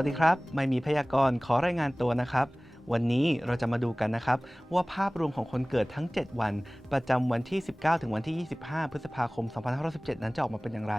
วัสดีครับ ไม่มีพยากรณ์ขอรายงานตัวนะครับ วันนี้เราจะมาดูกันนะครับ ว่าภาพรวมของคนเกิดทั้ง 7 วัน ประจำวันที่ 19 ถึงวันที่ 25 พฤษภาคม 2517 นั้นจะออกมาเป็นอย่างไร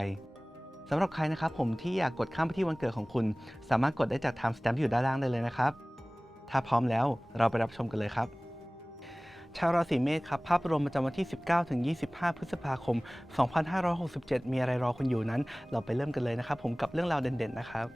สำหรับใครนะครับผมที่อยากกดข้ามไปที่วันเกิดของคุณ สามารถกดได้จาก time stamp ที่อยู่ด้านล่างได้เลยนะครับ ถ้าพร้อมแล้วเราไปรับชมกันเลยครับ ชาวราศีเมษครับภาพรวมประจำวันที่ 19 ถึง 25 พฤษภาคม 2567 มีอะไรรอคุณอยู่นั้น เราไปเริ่มกันเลยนะครับ ผมกับเรื่องราวเด่นๆนะครับ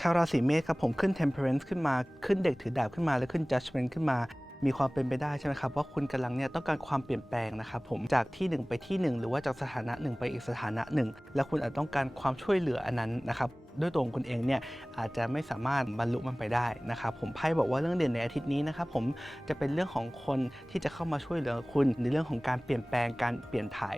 ชาวราศีเมษครับผมขึ้น temperance ขึ้นมาขึ้นเด็กถือดาบขึ้นมา แล้วขึ้น judgment ขึ้นมามีความเป็นไปได้ใช่ไหมครับว่าคุณกำลังเนี่ยต้องการความเปลี่ยนแปลงนะครับผมจากที่หนึ่งไปที่หนึ่งหรือว่าจากสถานะหนึ่งไปอีกสถานะหนึ่งและคุณอาจต้องการความช่วยเหลืออันนั้นนะครับ ด้วยตัวของคุณเองเนี่ยอาจจะไม่สามารถบรรลุมันไปได้นะครับผมไพ่บอกว่าเรื่องเด่นในอาทิตย์นี้นะครับผมจะเป็นเรื่องของคนที่จะเข้ามาช่วยเหลือคุณในเรื่องของการเปลี่ยนแปลงการเปลี่ยนถ่าย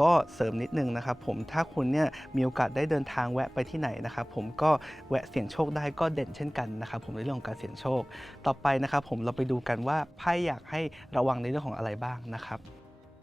ก็เสริมนิดนึงนะครับผมถ้าคุณเนี่ยมีโอกาสได้เดินทางแวะไปที่ไหนนะครับผมก็แวะเสี่ยงโชคได้ก็เด่นเช่นกันนะครับผมในเรื่องของการเสี่ยงโชค ต่อไปนะครับผมเราไปดูกันว่าไพ่อยากให้ระวังในเรื่องของอะไรบ้างนะครับ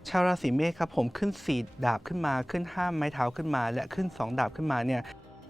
ชาวราศีเมษครับผมขึ้นสีดาบขึ้นมาขึ้นห้ามไม้เท้าขึ้นมา และขึ้น 2 ดาบขึ้นมาเนี่ย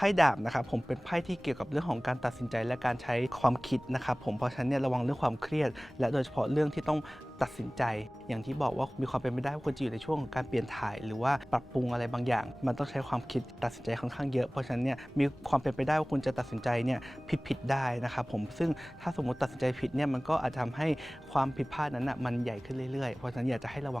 พ่ดาบนะครับผมเป็นไพ่ที่เกี่ยวกับเรื่องของการตัดสินใจและการใช้ความคิดนะครับผมเพราะฉะนั้นเนี่ยระวังเรื่องความเครียด และโดยเฉพาะเรื่องที่ต้อง ตัดสินใจ อย่างที่บอกว่ามีความเป็นไปได้ว่าคุณจะอยู่ในช่วงของการเปลี่ยนถ่าย หรือว่าปรับปรุงอะไรบางอย่าง มันต้องใช้ความคิดตัดสินใจค่อนข้างเยอะเพราะฉะนั้นเนี่ยมีความเป็นไปได้ว่าคุณจะตัดสินใจเนี่ยผิดผิดได้นะครับผมซึ่งถ้าสมมติตัดสินใจผิดเนี่ยมันก็อาจจะทำให้ความผิดพลาดนั้นนะมันใหญ่ขึ้นเรื่อยๆ เพราะฉะนั้นอยากจะให้ระวั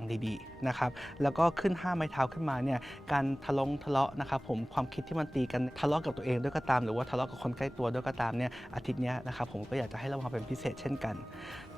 งดีๆนะครับแล้วก็ขึ้นห้าไม้เท้าขึ้นมาเนี่ยการทะลาะทะเลาะนะครับผมความคิดที่มันตีกันทะเลาะกับตัวเองด้วยก็ตาม หรือว่าทะเลาะกับคนใกล้ตัวด้วยก็ตามเนี่ยอาทิตย์นี้นะครับผมก็อยากจะให้ระวังเป็นพิเศษเช่นกัน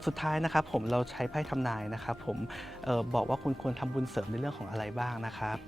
สุดท้ายนะครับผมเราใช้ไพ่ทำนายนะครับผมออบอกว่าคุณควรทำบุญเสริมในเรื่องของอะไรบ้างนะครับ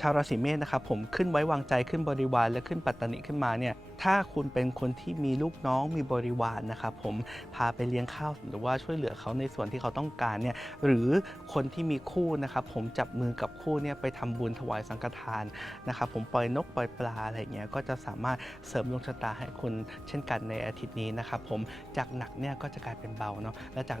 ชาวราศีเมษนะครับผมขึ้นไว้วางใจขึ้นบริวารและขึ้นปัตตานิขึ้นมาเนี่ยถ้าคุณเป็นคนที่มีลูกน้องมีบริวารนะครับผมพาไปเลี้ยงข้าวหรือว่าช่วยเหลือเขาในส่วนที่เขาต้องการเนี่ยหรือคนที่มีคู่นะครับผมจับมือกับคู่เนี่ยไปทำบุญถวายสังฆทานนะครับผมปล่อยนกปล่อยปลาอะไรเงี้ยก็จะสามารถเสริมดวงชะตาให้คุณเช่นกันในอาทิตย์นี้นะครับผมจากหนักเนี่ยก็จะกลายเป็นเบาเนาะและจาก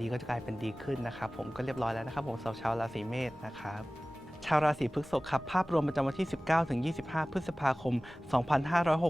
ดีก็จะกลายเป็นดีขึ้นนะครับผมก็เรียบร้อยแล้วนะครับผมสำหรับชาวราศีเมษนะครับ ชาวราศีพฤษภครับ ภาพรวมประจำวันที่ 19ถึง25 พฤษภาคม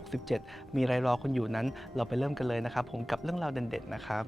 2567 มีอะไรรอคุณอยู่นั้น เราไปเริ่มกันเลยนะครับ ผมกับเรื่องราวเด่นๆนะครับ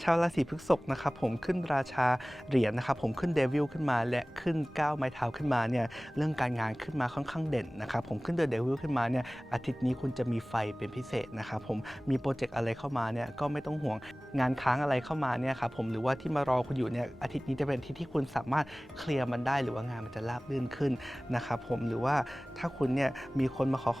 ชาวราศีพฤษภนะครับผมขึ้นราชาเหรียญนะครับผมขึ้นเดวิลขึ้นมาและขึ้นก้าวไม้เท้าขึ้นมาเนี่ยเรื่องการงานขึ้นมาค่อนข้างเด่นนะครับผมขึ้นเดอะเดวิลขึ้นมาเนี่ยอาทิตย์นี้คุณจะมีไฟเป็นพิเศษนะครับผมมีโปรเจกต์อะไรเข้ามาเนี่ยก็ไม่ต้องห่วงงานค้างอะไรเข้ามาเนี่ยครับผมหรือว่าที่มารอคุณอยู่เนี่ยอาทิตย์นี้จะเป็นทิตย์ที่คุณสามารถเคลียร์มันได้ หรือว่างานมันจะราบรื่นขึ้นนะครับผมหรือว่าถ้าคุณเนี่ยมีคนมาขอค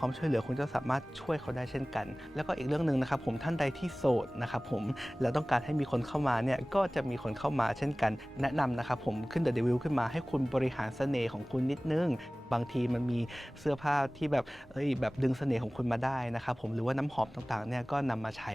วามช่วยเหลือ คุณจะสามารถช่วยเขาได้เช่นกัน แล้วก็อีกเรื่องหนึ่งนะครับผมท่านใดที่โสดนะครับผมแล้วต้องการให้มีคนเข้ามาเนี่ยก็จะมีคนเข้ามาเช่นกัน แนะนำนะครับผมขึ้นเดอะเดวิลขึ้นมาให้คุณบริหารเสน่ห์ของคุณนิดนึง บางทีมันมีเสื้อผ้าที่แบบเอ้ยแบบดึงเสน่ห์ของคุณมาได้นะครับผมหรือว่าน้ำหอมต่างๆเนี่ยก็นำมาใช้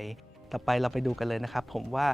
ต่อไปเราไปดูกันเลยนะครับผมว่า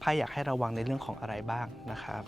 ไพ่อยากให้ระวังในเรื่องของอะไรบ้างนะครับ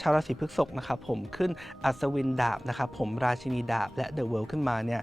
ชาวราศีพฤษภนะครับผมขึ้นอัศวินดาบนะครับผมราชินีดาบและเดอะเวิลด์ขึ้นมาเนี่ย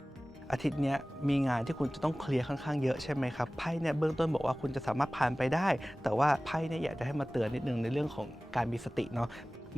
อาทิตย์นี้มีงานที่คุณจะต้องเคลียร์ค่อนข้างเยอะใช่ไหมครับไพ่เนี่ยเบื้องต้นบอกว่าคุณจะสามารถผ่านไปได้ แต่ว่าไพ่เนี่ยอยากจะให้มาเตือนนิดนึงในเรื่องของการมีสติเนาะ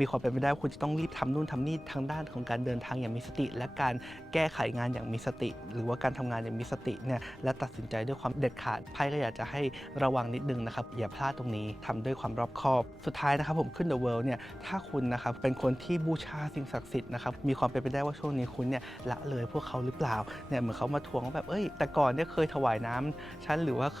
มีความเป็นไปได้คุณจะต้องรีบทำนู่นทำนี่ทางด้านของการเดินทางอย่างมีสติ และการแก้ไขงานอย่างมีสติ หรือว่าการทำงานอย่างมีสติเนี่ยและตัดสินใจด้วยความเด็ดขาดไพ่ก็อยากจะให้ระวังนิดนึงนะครับอย่าพลาดตรงนี้ทำด้วยความรอบคอบ สุดท้ายนะครับผมขึ้น The World เนี่ยถ้าคุณนะครับเป็นคนที่บูชาสิ่งศักดิ์สิทธิ์นะครับมีความเป็นไปได้ว่าช่วงนี้คุณเนี่ยละเลยพวกเขาหรือเปล่าเนี่ยเหมือนเขามาทวงว่าแบบเอ้ย แต่ก่อนเนี่ยเคยถวายน้ำฉันหรือว่าเ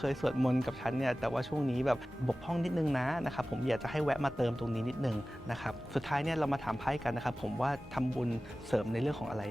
คยสวดมนต์กับฉันเนี่ยแต่ว่าช่วงนี้แบบบกพร่องนิดนึงนะนะครับผมอยากจะให้แวะมาเติมตรงนี้นิดนึงนะครับสุดท้ายเนี่ยเรามาถามไพ่กันนะครับผมว่าทำบุญเสริมในเรื่องของอะไร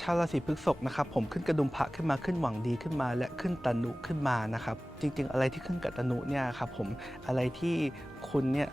ชาวราศีพฤษภนะครับผมขึ้นกระดุมพระขึ้นมาขึ้นหวังดีขึ้นมา และขึ้นตนุขึ้นมานะครับ จริง ๆ อะไรที่ขึ้นกับตนุเนี่ยครับผมอะไรที่คุณเนี่ย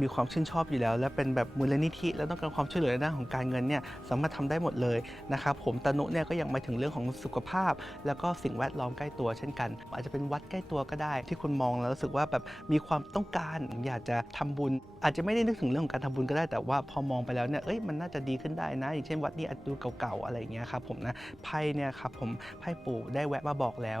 มีความชื่นชอบอยู่แล้ว และเป็นแบบมูลนิธิ แล้วต้องการความช่วยเหลือในด้านของการเงินเนี่ยสามารถทำได้หมดเลยนะครับผมตนุเนี่ยก็ยังมาถึงเรื่องของสุขภาพ แล้วก็สิ่งแวดล้อมใกล้ตัวเช่นกัน อาจจะเป็นวัดใกล้ตัวก็ได้ ที่คุณมองแล้วรู้สึกว่าแบบมีความต้องการอยากจะทำบุญ อาจจะไม่ได้นึกถึงเรื่องของการทำบุญก็ได้แต่ว่าพอมองไปแล้วเนี่ยเอ้ยมันน่าจะดีขึ้นได้นะ อย่างเช่นวัดนี้อาจจะดูเก่าๆอะไรอย่างเงี้ยครับผมนะไพ่เนี่ยครับผมไพ่ปู่ได้แวะมาบอกแล้ว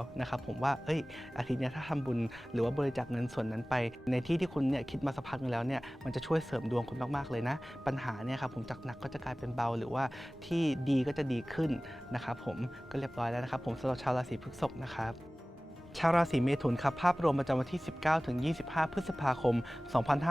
นะครับผมว่าเอ้ยอาทิตย์นี้ถ้าทำบุญหรือว่าบริจาคเงินส่วนนั้นไป ในที่ที่คุณเนี่ยคิดมาสักพักนึงแล้วเนี่ยมันจะช่วยเสริมดวงคุณมากๆเลยนะ ปัญหาเนี่ยครับผมจากหนักก็จะกลายเป็นเบาหรือว่าที่ดีก็จะดีขึ้นนะครับผมก็เรียบร้อยแล้วนะครับผมสำหรับชาวราศีพฤษภนะครับชาวราศีเมถุนครับภาพรวมประจำวันที่ 19 ถึง 25 พฤษภาคม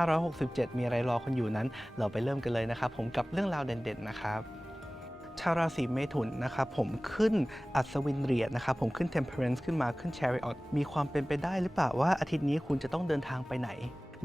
2567 มีอะไรรอคนอยู่นั้น เราไปเริ่มกันเลยนะครับผมกับเรื่องราวเด่นๆนะครับชาวราศีเมถุนนะครับผมขึ้นอัศวินเหรียญนะครับผมขึ้น Temperance ขึ้นมาขึ้น Chariot มีความเป็นไปได้หรือเปล่าว่าอาทิตย์นี้คุณจะต้องเดินทางไปไหน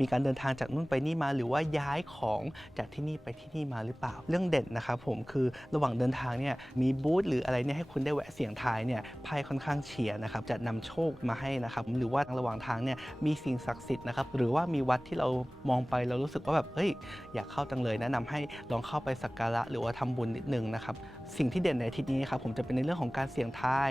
มีการเดินทางจากนู่นไปนี่มา หรือว่าย้ายของจากที่นี่ไปที่นี่มาหรือเปล่า เรื่องเด่นนะครับผมคือระหว่างเดินทางเนี่ยมีบูธหรืออะไรเนี่ยให้คุณได้แวะเสียงทายเนี่ยไพ่ค่อนข้างเฉียรนะครับจะนำโชคมาให้นะครับหรือว่าระหว่างทางเนี่ยมีสิ่งศักดิ์สิทธิ์นะครับหรือว่ามีวัดที่เรามองไปเรารู้สึกว่าแบบเฮ้ยอยากเข้าจังเลยแนะนำให้ลองเข้าไปสักการะหรือว่าทำบุญนิดนึงนะครับสิ่งที่เด่นในอาทิตย์นี้ครับผมจะเป็นในเรื่องของการเสี่ยงทาย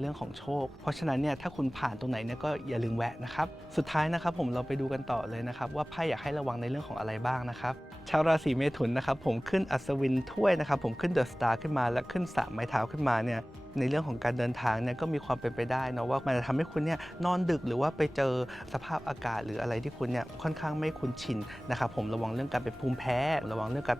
เรื่องของโชค เพราะฉะนั้นเนี่ยถ้าคุณผ่านตรงไหนเนี่ยก็อย่าลืมแวะนะครับสุดท้ายนะครับผมเราไปดูกันต่อเลยนะครับว่าไพ่อยากให้ระวังในเรื่องของอะไรบ้างนะครับชาวราศีเมถุนนะครับผมขึ้นอัศวินถ้วยนะครับผมขึ้นเดอะสตาร์ขึ้นมาและขึ้นสามไม้เท้าขึ้นมาเนี่ย ในเรื่องของการเดินทางเนี่ยก็มีความเป็นไปได้นะว่ามันจะทำให้คุณเนี่ยนอนดึกหรือว่าไปเจอสภาพอากาศหรืออะไรที่คุณเนี่ยค่อนข้างไม่คุ้นชินนะครับผมระวังเรื่องการเป็นภูมิแพ้ ระวังเรื่องการ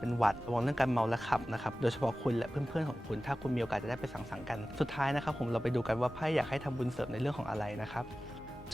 เป็นหวัด ระวังเรื่องการเมาและขับนะครับโดยเฉพาะคุณและเพื่อนๆของคุณถ้าคุณมีโอกาสจะได้ไปสังสรรค์กันสุดท้ายนะครับผมเราไปดูกันว่าไพ่อยากให้ทำบุญเสริมในเรื่องของอะไรนะครับ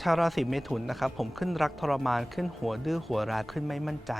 ชาวราศีเมถุนนะครับผมขึ้นรักทรมานขึ้นหัวดื้อหัวราขึ้นไม่มั่นใจ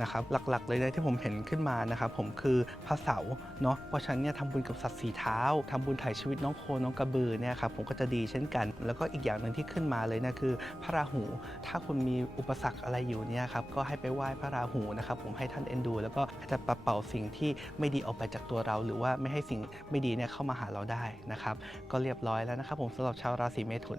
นะครับหลักๆเลยนะที่ผมเห็นขึ้นมานะครับผมคือพระเสาเนาะเพราะฉะนั้นเนี่ยทำบุญกับสัตว์สีเท้าทำบุญถ่ายชีวิตน้องโคน้องกระบือเนี่ยครับผมก็จะดีเช่นกัน แล้วก็อีกอย่างหนึ่งที่ขึ้นมาเลยนะคือ พระราหู ถ้าคุณมีอุปสรรคอะไรอยู่เนี่ยครับก็ให้ไปไหว้พระราหูนะครับผมให้ท่านเอ็นดู แล้วก็จะปัดเป่าสิ่งที่ไม่ดีออกไปจากตัวเรา หรือว่าไม่ให้สิ่งไม่ดีเนี่ยเข้ามาหาเราได้นะครับก็เรียบร้อยแล้วนะครับผมสำหรับชาวราศีเมถุน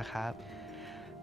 นะครับ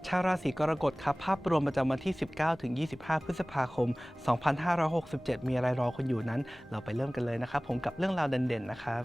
ชาวราศีกรกฎครับภาพรวมประจำวันที่ 19ถึง25 พฤษภาคม 2567 มีอะไรรอคุณอยู่นั้น เราไปเริ่มกันเลยนะครับ ผมกับเรื่องราวเด่นๆนะครับ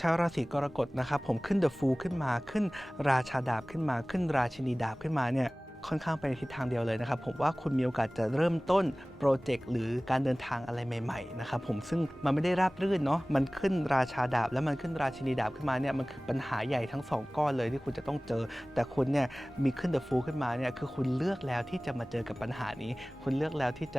ชาวราศีกรกฎนะครับ ผมขึ้นเดอะฟูขึ้นมาขึ้นราชาดาบขึ้นมาขึ้นราชินีดาบขึ้นมาเนี่ย ค่อนข้างไปในทิศทางเดียวเลยนะครับผมว่าคุณมีโอกาสจะเริ่มต้นโปรเจกต์หรือการเดินทางอะไรใหม่ๆนะครับผมซึ่งมันไม่ได้ราบรื่นเนาะมันขึ้นราชาดาบ แล้วมันขึ้นราชินีดาบขึ้นมาเนี่ยมันคือปัญหาใหญ่ทั้งสองก้อนเลยที่คุณจะต้องเจอ แต่คุณเนี่ยมีขึ้นเดอะฟูขึ้นมาเนี่ยคือคุณเลือกแล้วที่จะมาเจอกับปัญหานี้ คุณเลือกแล้วที่จ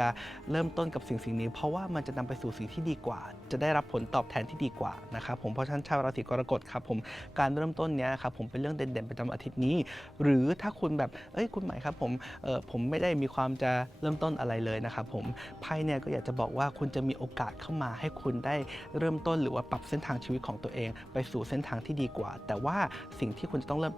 ะเริ่มต้นกับสิ่งสิ่งนี้ เพราะว่ามันจะนำไปสู่สิ่งที่ดีกว่า จะได้รับผลตอบแทนที่ดีกว่านะครับผมเพราะฉะนั้นชาวราศีกรกฎครับผมการเริ่มต้นเนี้ยครับผมเป็นเรื่องเด่นๆประจำอาทิตย์นี้ หรือถ้าคุณแบบเอ้ยคุณหมายครับผมเออผมไม่ได้มีความจะเริ่มต้นอะไรเลยนะครับผมไพ่เนี่ยก็อยากจะบอกว่าคุณจะมีโอกาสเข้ามาให้คุณได้เริ่มต้นหรือว่าปรับเส้นทางชีวิตของตัวเอง ไปสู่เส้นทางที่ดีกว่า แต่ว่าสิ่งที่คุณจะต้องเริ่ม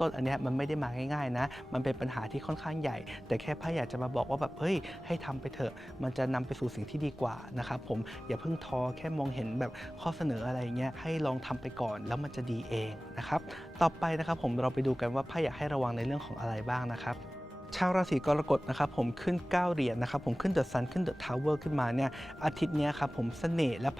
ต้นอันนี้มันไม่ได้มาง่ายๆนะ มันเป็นปัญหาที่ค่อนข้างใหญ่ แต่แค่ไพ่อยากจะมาบอกว่าแบบเฮ้ยให้ทำไปเถอะ มันจะนำไปสู่สิ่งที่ดีกว่านะครับผมอย่าเพิ่งท้อแค่มองเห็นแบบข้อเสนออะไรเงี้ยให้ลองทำไปก่อนแล้วมันจะดีเองนะครับต่อไปนะครับผมเราไปดูกันว่าไพ่อยากให้ระวังในเรื่องของอะไรบ้างนะครับ ชาวราศีกรกฎนะครับผมขึ้น 9 เหรียญนะครับผมขึ้นเดอะซันขึ้นเดอะทาวเวอร์ขึ้นมาเนี่ยอาทิตย์นี้ครับผมเสน่ห์และ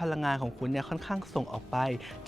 พลังงานของคุณเนี่ยค่อนข้างส่งออกไป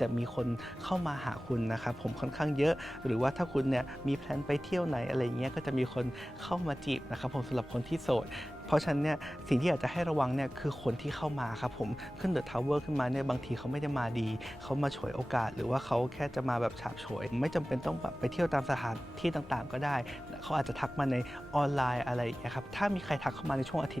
จะมีคนเข้ามาหาคุณนะครับผมค่อนข้างเยอะ หรือว่าถ้าคุณเนี่ยมีแพลนไปเที่ยวไหนอะไรเงี้ยก็จะมีคนเข้ามาจีบนะครับผมสำหรับคนที่โสด เพราะฉะนั้นเนี่ยสิ่งที่อยากจะให้ระวังเนี่ยคือคนที่เข้ามาครับผมขึ้นเดอะทาวเวอร์ขึ้นมาเนี่ยบางทีเขาไม่ได้มาดี เขามาฉวยโอกาส หรือว่าเขาแค่จะมาแบบฉาบฉวย ไม่จำเป็นต้องแบบไปเที่ยวตามสถานที่ต่างๆ ก็ได้ เขาอาจจะทักมาในออนไลน์อะไรอย่างเงี้ยครับถ้ามีใครทักเข้ามาในช่วงอาทิ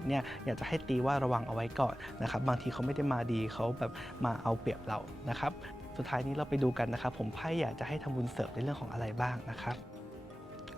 ตย์เนี่ยอยากจะให้ตีว่าระวังเอาไว้ก่อนนะครับบางทีเขาไม่ได้มาดีเขาแบบมาเอาเปรียบเรานะครับสุดท้ายนี้เราไปดูกันนะครับผมไพ่อยากจะให้ทำบุญเสริมในเรื่องของอะไรบ้างนะครับ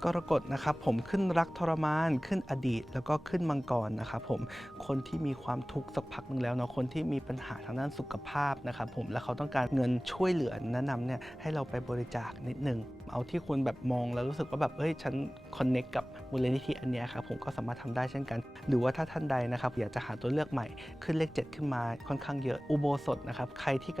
กรกฎนะครับผมขึ้นรักทรมานขึ้นอดีต แล้วก็ขึ้นมังกรนะครับผมคนที่มีความทุกข์สักพักหนึ่งแล้วเนาะคนที่มีปัญหาทางด้านสุขภาพนะครับผมแล้วเขาต้องการเงินช่วยเหลือแนะนำเนี่ยให้เราไปบริจาคนิดนึงเอาที่คุณแบบมองแล้วรู้สึกว่าแบบเฮ้ยฉันคอนเน็กกับ มูลนิธิอันนี้ครับผมก็สามารถทำได้เช่นกัน หรือว่าถ้าท่านใดนะครับอยากจะหาตัวเลือกใหม่ขึ้นเลข 7 ขึ้นมาค่อนข้างเยอะอุโบสถนะครับใครที่ก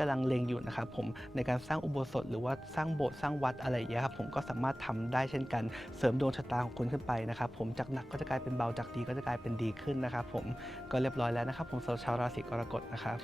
ำลังเลงอยู่นะครับผมในการสร้างอุโบสถ หรือว่าสร้างโบสถ์สร้างวัดอะไรอย่างเงี้ยครับผมก็สามารถทำได้เช่นกัน เสริมดวงชะตาของคุณขึ้นไปนะครับผมจากหนักก็จะกลายเป็นเบาจากดีก็จะกลายเป็นดีขึ้นนะครับผมก็เรียบร้อยแล้วนะครับผมสำหรับชาวราศีกรกฎนะครับ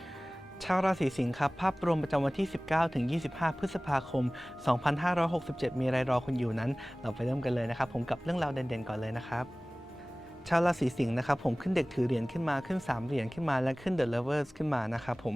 ชาวราศีสิงห์ครับ ภาพรวมประจำวันที่ 19 ถึง 25 พฤษภาคม 2567 มีอะไรรอคุณอยู่นั้น เราไปเริ่มกันเลยนะครับ ผมกับเรื่องราวเด่นๆก่อนเลยนะครับ ชาวราศีสิงห์นะครับผมขึ้นเด็กถือเหรียญขึ้นมาขึ้น 3 เหรียญขึ้นมาและขึ้น The Lovers ขึ้นมานะครับผม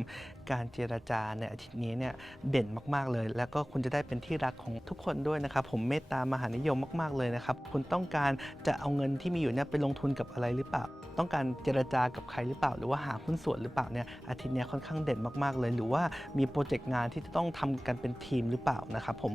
การเจรจาในอาทิตย์นี้เนี่ยเด่นมากๆเลย แล้วก็คุณจะได้เป็นที่รักของทุกคนด้วยนะครับผมเมตตามหานิยมมาก ๆเลยนะครับคุณต้องการจะเอาเงินที่มีอยู่เนี่ยไปลงทุนกับอะไรหรือเปล่า ต้องการเจรจากับใครหรือเปล่า หรือว่าหาหุ้นส่วนหรือเปล่าเนี่ยอาทิตย์นี้ค่อนข้างเด่นมากๆเลย หรือว่ามีโปรเจกต์งานที่จะต้องทำกันเป็นทีมหรือเปล่านะครับผม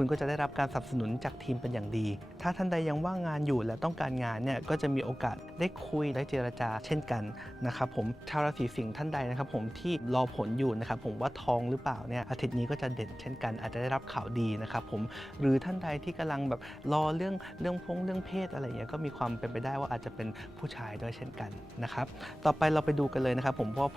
คุณก็จะได้รับการสนับสนุนจากทีมเป็นอย่างดี ถ้าท่านใดยังว่างงานอยู่และต้องการงานเนี่ยก็จะมีโอกาสได้คุยได้เจรจาเช่นกันนะครับผมชาวราศีสิงห์ท่านใดนะครับผมที่รอผลอยู่นะครับผมว่าทองหรือเปล่าเนี่ยอาทิตย์นี้ก็จะเด่นเช่นกัน อาจจะได้รับข่าวดีนะครับผมหรือท่านใดที่กำลังแบบรอเรื่องเรื่องพงเรื่องเพศอะไรอย่างเงี้ยก็มีความเป็นไปได้ว่าอาจจะเป็นผู้ชายด้วยเช่นกันนะครับต่อไปเราไปดูกันเลยนะครับผมว่าไ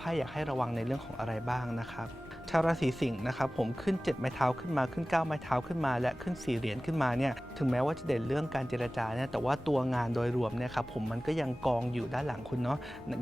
พ่อยากให้ระวังในเรื่องของอะไรบ้างนะครับ ชาวราศีสิงห์นะครับผมขึ้น 7 ไม้เท้าขึ้นมาขึ้น 9 ไม้เท้าขึ้นมา และขึ้น 4 เหรียญขึ้นมาเนี่ยถึงแม้ว่าจะเด่นเรื่องการเจรจาเนี่ยแต่ว่าตัวงานโดยรวมเนี่ยครับผมมันก็ยังกองอยู่ด้านหลังคุณเนาะ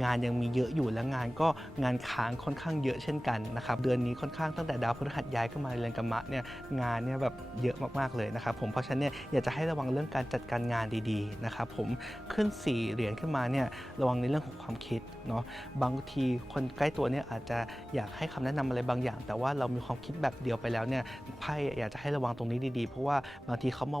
งานยังมีเยอะอยู่และงานก็งานค้างค่อนข้างเยอะเช่นกันนะครับเดือนนี้ค่อนข้างตั้งแต่ดาวพฤหัสย้ายขึ้นมาเรือนกรรมะเนี่ยงานเนี่ยแบบเยอะมากๆเลยนะครับผมเพราะฉะนั้นเนี่ยอยากจะให้ระวังเรื่องการจัดการงานดีๆนะครับผมขึ้น 4 เหรียญขึ้นมาเนี่ยระวังในเรื่องของความคิดเนาะบางทีคนใกล้ตัวเนี่ยอาจจะอยากให้คำแนะนำอะไรบางอย่างแต่ว่าเรามีความคิดแบบเดียวไปแล้วเนี่ยไพ่อยากจะให้ระวังตรงนี้ดีๆ เพราะว่าบางทีเขามา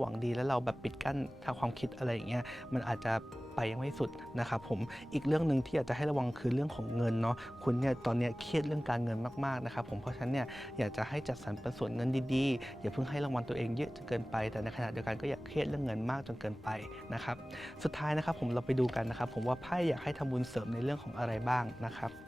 หวังดีแล้วเราแบบปิดกั้นทางความคิดอะไรอย่างเงี้ยมันอาจจะไปยังไม่สุดนะครับผมอีกเรื่องหนึ่งที่อยากจะให้ระวังคือเรื่องของเงินเนาะคุณเนี่ยตอนเนี้ยเครียดเรื่องการเงินมากๆนะครับผมเพราะฉะนั้นเนี่ยอยากจะให้จัดสรรปันส่วนเงินดีๆ อย่าเพิ่งให้รางวัลตัวเองเยอะจนเกินไป แต่ในขณะเดียวกันก็อย่าเครียดเรื่องเงินมากจนเกินไปนะครับสุดท้ายนะครับผมเราไปดูกันนะครับผมว่าไพ่อยากให้ทำบุญเสริมในเรื่องของอะไรบ้างนะครับ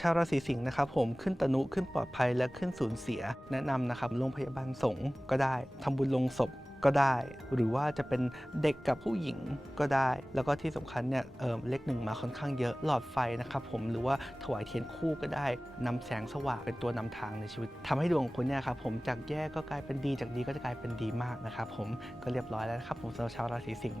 ชาวราศีสิงห์นะครับผมขึ้นตนุขึ้นปลอดภัยและขึ้นสูญเสีย แนะนำนะครับโรงพยาบาลสงฆ์ก็ได้ทำบุญลงศพก็ได้ หรือว่าจะเป็นเด็กกับผู้หญิงก็ได้ แล้วก็ที่สำคัญเนี่ยเออเลขหนึ่งมาค่อนข้างเยอะหลอดไฟนะครับผมหรือว่าถวายเทียนคู่ก็ได้นำแสงสว่างเป็นตัวนำทางในชีวิตทำให้ดวงของคุณเนี่ยครับผมจากแย่ก็กลายเป็นดีจากดีก็จะกลายเป็นดีมากนะครับผมก็เรียบร้อยแล้วนะครับผมสำหรับชาวราศีสิงห์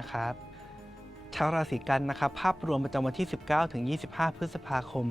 นะครับ ชาวราศีกันนะครับภาพรวมประจำวันที่ 19 ถึง 25 พฤษภาคม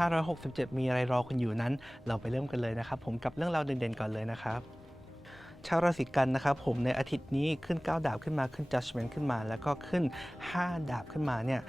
2567 มีอะไรรอคุณอยู่นั้น เราไปเริ่มกันเลยนะครับ ผมกับเรื่องราวเด่นๆก่อนเลยนะครับชาวราศีกันนะครับผมในอาทิตย์นี้ขึ้น 9 ดาบขึ้นมาขึ้น judgment ขึ้นมา แล้วก็ขึ้น 5 ดาบขึ้นมาเนี่ย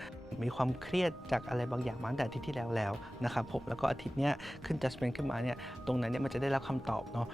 มีความเครียดจากอะไรบางอย่างมาตั้งแต่อาทิตย์ที่แล้วแล้วนะครับผมแล้วก็อาทิตย์เนี้ยขึ้น judgment ขึ้นมาเนี่ยตรงนั้นเนี่ยมันจะได้รับคำตอบเนาะ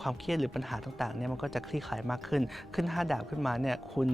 ความเครียดหรือปัญหาต่างๆเนี่ยมันก็จะคลี่คลายมากขึ้น ขึ้น 5 ดาบขึ้นมาเนี่ยคุณ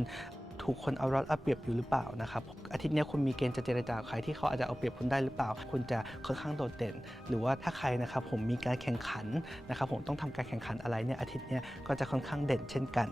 ถูกคนเอารัดเอาเปรียบอยู่หรือเปล่านะครับอาทิตย์นี้คุณมีเกณฑ์จะเจรจาใครที่เขาอาจจะเอาเปรียบคุณได้หรือเปล่า คุณจะค่อนข้างโดดเด่น หรือว่าถ้าใครนะครับผมมีการแข่งขันนะครับผมต้องทำการแข่งขันอะไรเนี่ยอาทิตย์นี้ก็จะค่อนข้างเด่นเช่นกัน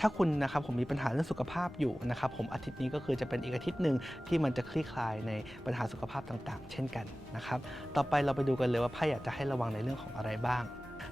ถ้าคุณนะครับผมมีปัญหาเรื่องสุขภาพอยู่นะครับผมอาทิตย์นี้ก็คือจะเป็นอีกอาทิตย์หนึ่งที่มันจะคลี่คลายในปัญหาสุขภาพต่างๆ เช่นกันนะครับต่อไปเราไปดูกันเลยว่าไพ่อยากจะให้ระวังในเรื่องของอะไรบ้าง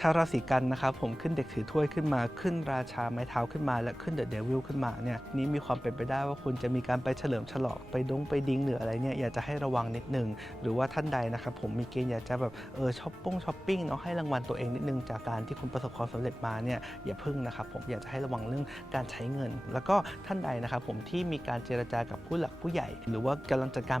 ชาวราศีกันนะครับผมขึ้นเด็กถือถ้วยขึ้นมาขึ้นราชาไม้เท้าขึ้นมา และขึ้นเดอะเดวิลขึ้นมาเนี่ยนี้มีความเป็นไปได้ว่าคุณจะมีการไปเฉลิมฉลองไปดงไปดิ้งหรืออะไรเนี่ยอยากจะให้ระวังนิดนึง หรือว่าท่านใดนะครับผมมีเกณฑ์อยากจะแบบเออช้อปปิ้งช้อปปิ้งเนาะให้รางวัลตัวเองนิดนึงจากการที่คุณประสบความสำเร็จมาเนี่ยอย่าพึ่งนะครับผมอยากจะให้ระวังเรื่องการใช้เงิน แล้วก็ท่านใดนะครับผมที่มีการเจรจากับผู้หลักผู้ใหญ่ หรือว่ากำลังจัดการ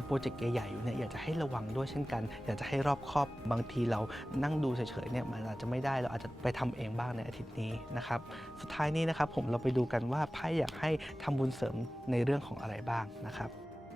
โปรเจกต์ใหญ่ๆอยู่เนี่ยอยากจะให้ระวังด้วยเช่นกัน อยากจะให้รอบคอบบางทีเรานั่งดูเฉยๆเนี่ยมันอาจจะไม่ไม่ได้เราอาจจะไปทำเองบ้างในอาทิตย์นี้นะครับ สุดท้ายนี้นะครับผมเราไปดูกันว่าไพ่อยากให้ทำบุญเสริมในเรื่องของอะไรบ้างนะครับ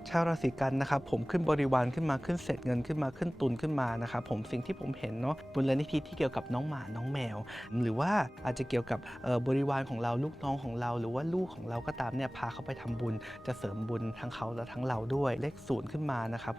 ชาวราศีกันนะครับผมขึ้นบริวารขึ้นมาขึ้นเศษเงินขึ้นมาขึ้นตุนขึ้นมานะครับผมสิ่งที่ผมเห็นเนาะบุญนิธิที่เกี่ยวกับน้องหมาน้องแมว หรือว่าอาจจะเกี่ยวกับบริวารของเราลูกน้องของเรา หรือว่าลูกของเราก็ตามเนี่ยพาเขาไปทำบุญจะเสริมบุญทั้งเขาและทั้งเราด้วยเลขศูนย์ขึ้นมานะครับ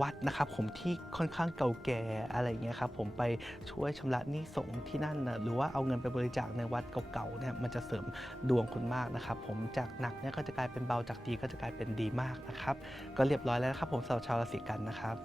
วัดนะครับผมที่ค่อนข้างเก่าแก่อะไรเงี้ยครับผมไปช่วยชำระหนี้สงฆ์ที่นั่นนะหรือว่าเอาเงินไปบริจาคในวัดเก่าๆเนี่ยมันจะเสริมดวงคุณมากนะครับผมจากหนักเนี่ยก็จะกลายเป็นเบาจากดีก็จะกลายเป็นดีมากนะครับก็เรียบร้อยแล้วครับผมสำหรับชาวราศีกันนะครับ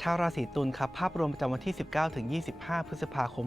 ชาวราศีตุลครับ ภาพรวมประจำวันที่ 19 ถึง 25 พฤษภาคม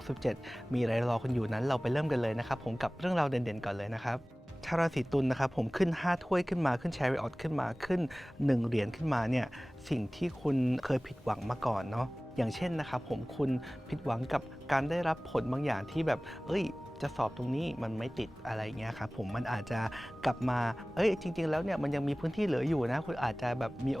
2567 มีอะไรรอคุณอยู่นั้นเราไปเริ่มกันเลยนะครับ ผมกับเรื่องราวเด่นๆก่อนเลยนะครับ ชาวราศีตุลนะครับผมขึ้น 5 ถ้วยขึ้นมาขึ้นแชริออตขึ้นมาขึ้น 1 เหรียญขึ้นมาเนี่ยสิ่งที่คุณเคยผิดหวังมาก่อนเนาะอย่างเช่นนะครับผมคุณผิดหวังกับการได้รับผลบางอย่างที่แบบ เอ้ย จะสอบตรงนี้มันไม่ติดอะไรเงี้ยครับผมมันอาจจะกลับมาเอ้ยจริง ๆ แล้วเนี่ยมันยังมีพื้นที่เหลืออยู่นะ คุณอาจจะแบบมีโ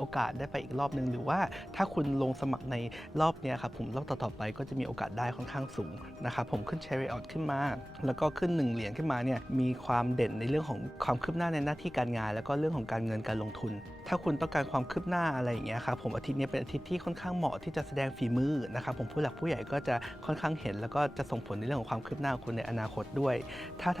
อกาสได้ไปอีกรอบนึง หรือว่าถ้าคุณลงสมัครในรอบเนี้ยครับผมรอบต่อๆไปก็จะมีโอกาสได้ค่อนข้างสูงนะครับผมขึ้น Cherry Out ขึ้นมา แล้วก็ขึ้น 1 เหรียญขึ้นมาเนี่ยมีความเด่นในเรื่องของความคืบหน้าในหน้าที่การงาน แล้วก็เรื่องของการเงินการลงทุน ถ้าคุณต้องการความคืบหน้าอะไรอย่างเงี้ยครับผมอาทิตย์นี้เป็นอาทิตย์ที่ค่อนข้างเหมาะที่จะแสดงฝีมือนะครับผมผู้หลักผู้ใหญ่ก็จะค่อนข้างเห็น แล้วก็จะส่งผลในเรื่องของความคืบหน้าคุณในอนาคตด้วย ถ้าท่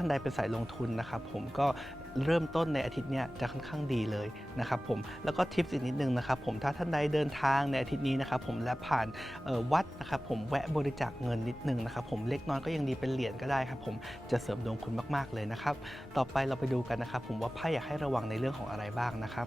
านใดเป็นสายลงทุนนะครับผมก็เริ่มต้นในอาทิตย์นี้จะค่อนข้างดีเลยนะครับผมแล้วก็ทิปส์อีกนิดนึงนะครับผมถ้าท่านใดเดินทางในอาทิตย์นี้นะครับผมและผ่านออวัดนะครับผมแวะบริจาคเงินนิดนึงนะครับผมเล็กน้อยก็ยังดีเป็นเหรียญก็ได้ครับผมจะเสริมดวงคุณมาก ๆเลยนะครับ ต่อไปเราไปดูกันนะครับผมว่าไพ่อยากให้ระวังในเรื่องของอะไรบ้างนะครับ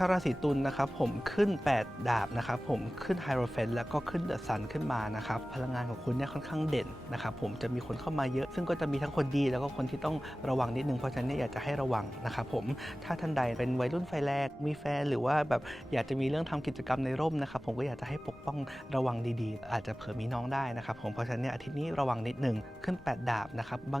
ชาวราศีตุลนะครับผมขึ้น 8 ดาบนะครับผมขึ้นไฮโรเฟนแล้วก็ขึ้นเดอะซันขึ้นมานะครับพลังงานของคุณเนี่ยค่อนข้างเด่นนะครับผมจะมีคนเข้ามาเยอะ ซึ่งก็จะมีทั้งคนดีแล้วก็คนที่ต้องระวังนิดนึงเพราะฉะนั้นเนี่ยอยากจะให้ระวังนะครับผมถ้าท่านใดเป็นวัยรุ่นไฟแรงมีแฟนหรือว่าแบบอยากจะมีเรื่องทำกิจกรรมในร่มนะครับผมก็อยากจะให้ปกป้องระวังดีๆ อาจจะเผื่อมีน้องได้นะครับผมเพราะฉะนั้นเนี่ยอาทิตย์นี้ระวังนิดนึงขึ้น 8 ดาบนะครับบา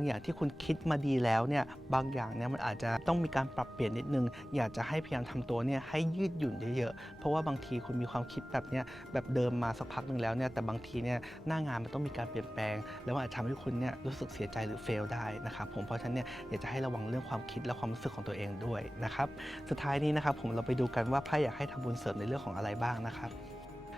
งอย่างที่คุณคิดมาดีแล้วเนี่ยบางอย่างเนี่ยมันอาจจะต้องมีการปรับเปลี่ยนนิดนึง อยากจะให้พยายามทำตัวเนี่ยให้ยืดหยุ่นเยอะๆ เพราะว่าบางทีคุณมีความคิดแบบเนี้ยแบบเดิมมาสักพักหนึ่งแล้วเนี่ยแต่บางทีเนี่ยหน้างานมันต้องมีการเปลี่ยนแปลง แล้วอาจจะทำให้คุณเนี่ยรู้สึกเสียใจหรือเฟลได้นะครับผมเพราะฉะนั้นเนี่ยอยากจะให้ระวังเรื่องความคิดและความรู้สึกของตัวเองด้วยนะครับสุดท้ายนี้นะครับผมเราไปดูกันว่าไพ่อยากให้ทำบุญเสริมในเรื่องของอะไรบ้างนะครับ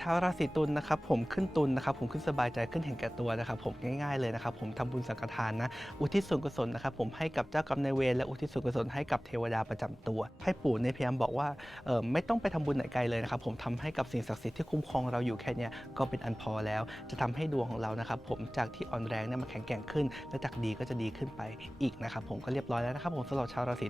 ชาวราศีตุลนะครับผมขึ้นตุลนะครับผมขึ้นสบายใจขึ้นเห็นแก่ตัวนะครับผมง่ายๆเลยนะครับผมทำบุญสังฆทานนะอุทิศส่วนกุศลนะครับผมให้กับเจ้ากรรมนายเวรและอุทิศส่วนกุศลให้กับเทวดาประจำตัวไพ่ปู่ในพยายามบอกว่าเออไม่ต้องไปทำบุญไหนไกลเลยนะครับผมทำให้กับสิ่งศักดิ์สิทธิ์ที่คุ้มครองเราอยู่แค่เนี้ยก็เป็นอันพอแล้ว จะทำให้ดวงของเรานะครับผมจากที่อ่อนแรงเนี่ยมันแข็งแกร่งขึ้น และจากดีก็จะดีขึ้นไปอีกนะครับผมก็เรียบร้อยแล้วนะครับผมสำหรับชาวราศี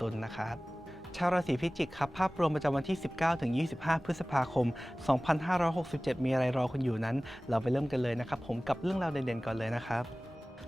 ตุลนะครับ ชาวราศีพิจิกครับภาพรวมประจำวันที่ 19ถึง25 พฤษภาคม 2567 มีอะไรรอคุณอยู่นั้น เราไปเริ่มกันเลยนะครับ ผมกับเรื่องราวเด่นๆก่อนเลยนะครับ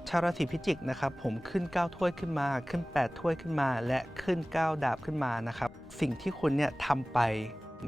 ชาวราศีพิจิกนะครับผมขึ้น 9 ถ้วยขึ้นมา ขึ้น 8 ถ้วยขึ้นมา และขึ้น 9 ดาบขึ้นมานะครับสิ่งที่คุณเนี่ยทำไป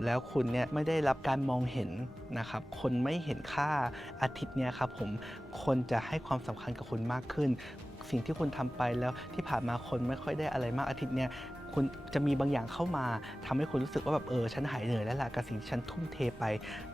แล้วคุณเนี่ยไม่ได้รับการมองเห็นนะครับ คนไม่เห็นค่าอาทิตย์เนี้ยครับผมคนจะให้ความสำคัญกับคุณมากขึ้น สิ่งที่คุณทำไปแล้วที่ผ่านมาคนไม่ค่อยได้อะไรมากอาทิตย์เนี้ย คุณจะมีบางอย่างเข้ามาทำให้คุณรู้สึกว่าแบบเออฉันหายเหนื่อยแล้วล่ะกับสิ่งที่ฉันทุ่มเทไป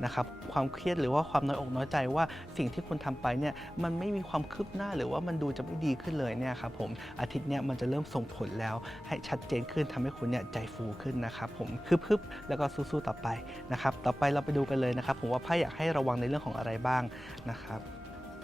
นะครับความเครียดหรือว่าความน้อยอกน้อยใจว่าสิ่งที่คุณทำไปเนี่ยมันไม่มีความคืบหน้าหรือว่ามันดูจะไม่ดีขึ้นเลยเนี่ยครับผมอาทิตย์เนี้ยมันจะเริ่มส่งผลแล้วให้ชัดเจนขึ้นทำให้คุณเนี่ยใจฟูขึ้นนะครับผมฮึบๆแล้วก็สู้ๆต่อไปนะครับต่อไปเราไปดูกันเลยนะครับผมว่าไพ่อยากให้ระวังในเรื่องของอะไรบ้างนะครับ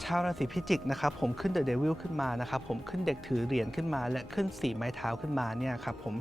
ชาวราศีพิจิกนะครับผมขึ้นเดอะเดวิลขึ้นมานะครับผมขึ้นเด็กถือเหรียญขึ้นมา และขึ้นสีไม้เท้าขึ้นมาเนี่ยครับผม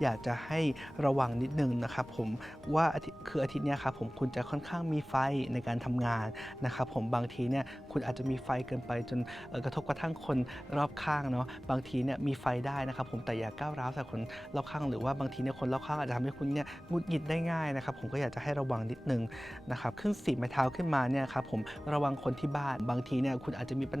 อยากจะให้ระวังนิดนึงนะครับผมว่าคืออาทิตย์นี้ครับผมคุณจะค่อนข้างมีไฟในการทำงานนะครับผมบางทีเนี่ยคุณอาจจะมีไฟเกินไปจนกระทบกระทั่งคนรอบข้างเนาะบางทีเนี่ยมีไฟได้นะครับผมแต่อย่าก้าวร้าวใส่คนรอบข้างหรือว่าบางทีเนี่ยคนรอบข้างอาจจะทำให้คุณเนี่ยงุดหงิดได้ง่ายนะครับผมก็อยากจะให้ระวังนิดนึงนะครับขึ้นสี่ไม้เท้าขึ้นมาเนี่ยครับผมระวังคนที่บ้าน บางทีเนี่ยคุณอาจจะมีปัญ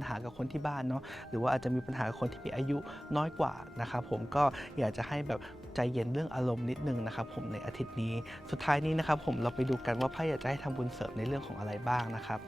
หากับคนที่บ้านเนาะหรือว่าอาจจะมีปัญหากับคนที่มีอายุน้อยกว่านะครับผมก็อยากจะให้แบบใจเย็นเรื่องอารมณ์นิดนึงนะครับผมในอาทิตย์นี้ สุดท้ายนี้นะครับผมเราไปดูกันว่าไพ่อยากจะให้ทำบุญเสริมในเรื่องของอะไรบ้างนะครับ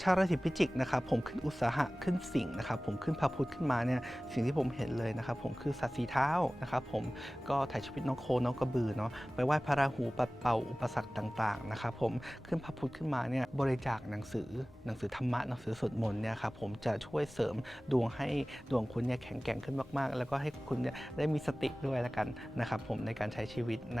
ชาวราศีพิจิกนะครับผมขึ้นอุตสาหะขึ้นสิ่งนะครับผมขึ้นพระพุธขึ้นมาเนี่ยสิ่งที่ผมเห็นเลยนะครับผมคือสัตว์สีเท้านะครับผมก็ถ่ายชีวิตน้องโคน้องกระบือเนาะไปไหว้พระราหูปัดเป่าอุปสรรคต่างๆนะครับผมขึ้นพระพุธขึ้นมาเนี่ยบริจาคหนังสือหนังสือธรรมะหนังสือสวดมนต์เนี่ยครับผมจะช่วยเสริมดวงให้ดวงคุณเนี่ยแข็งแกร่งขึ้นมากๆ แล้วก็ให้คุณเนี่ยได้มีสติด้วยละกันนะครับผมในการใช้ชีวิตน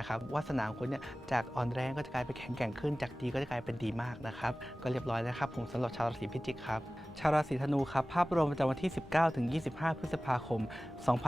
ะครับวาสนาของคุณเนี่ยจากอ่อนแรงก็จะกลายเป็นแข็งแกร่งขึ้น จากดีก็จะกลายเป็นดีมากนะครับก็เรียบร้อยแล้วครับผมสำหรับชาวราศีพิจิกครับ ชาวราศีธนูครับ ภาพรวมประจำวันที่ 19 ถึง 25 พฤษภาคม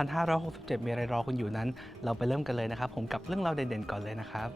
2567 มีอะไรรอคุณอยู่นั้น เราไปเริ่มกันเลยนะครับ ผมกับเรื่องราวเด่นๆก่อนเลยนะครับ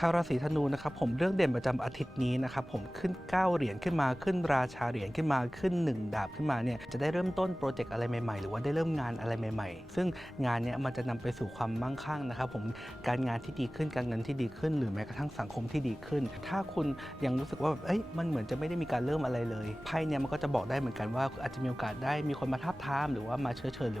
ชาวราศีธนูนะครับผมเรื่องเด่นประจำอาทิตย์นี้นะครับผมขึ้น 9 เหรียญขึ้นมาขึ้นราชาเหรียญขึ้นมาขึ้น 1 ดาบขึ้นมาเนี่ยจะได้เริ่มต้นโปรเจกต์อะไรใหม่ๆ หรือว่าได้เริ่มงานอะไรใหม่ๆ ซึ่งงานเนี้ยมันจะนำไปสู่ความมั่งคั่งนะครับผมการงานที่ดีขึ้นการเงินที่ดีขึ้น หรือแม้กระทั่งสังคมที่ดีขึ้น ถ้าคุณยังรู้สึกว่าแบบเอ้ยมันเหมือนจะไม่ได้มีการเริ่มอะไรเลยไพ่เนี่ยมันก็จะบอกได้เหมือนกันว่าอาจจะมีโอกาสได้มีคนมาทับทาม หรือว่ามาเชื้อเชิญหรื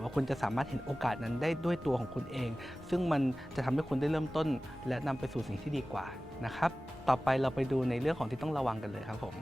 อว่าคุณจะสามารถเห็นโอกาสนั้นได้ด้วยตัวของคุณเอง ซึ่งมันจะทำให้คุณได้เริ่มต้น และนำไปสู่สิ่งที่ดีกว่านะครับต่อไปเราไปดูในเรื่องของที่ต้องระวังกันเลยครับผม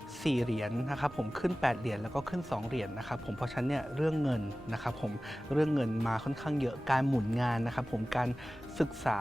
4เหรียญนะครับผมขึ้น 8 เหรียญแล้วก็ขึ้น 2 เหรียญนะครับผมเพราะฉะนั้นเนี่ยเรื่องเงินนะครับผมเรื่องเงินมาค่อนข้างเยอะการหมุนงานนะครับผมการ ศึกษา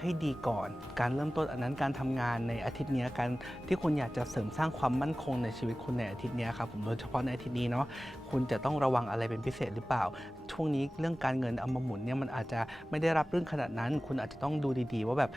ให้ดีก่อน การเริ่มต้นอันนั้นการทำงานในอาทิตย์นี้การที่คุณอยากจะเสริมสร้างความมั่นคงในชีวิตคุณในอาทิตย์นี้ครับผมโดยเฉพาะในอาทิตย์นี้เนาะคุณจะต้องระวังอะไรเป็นพิเศษหรือเปล่า ช่วงนี้เรื่องการเงินเอามาหมุนเนี่ยมันอาจจะไม่ได้รับเรื่องขนาดนั้น คุณอาจจะต้องดูดีๆ ว่าแบบ